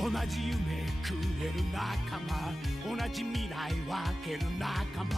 同じ夢食える仲間。同じ未来分ける仲間。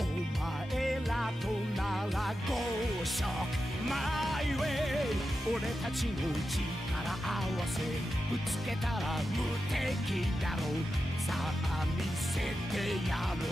お前らとなら合色 My way 俺たちの力合わせぶつけたら無敵だろう。さあ見せてやろう。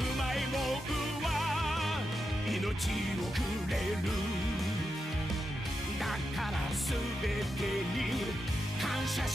うまいもんは命をくれる。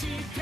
して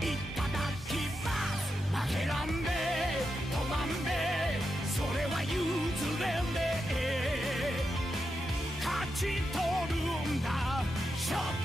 いただきます。負けらんねえ止まんねえそれは譲れねえ。勝ち取るんだ。ショ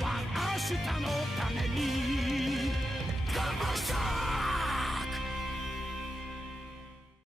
は明日のために。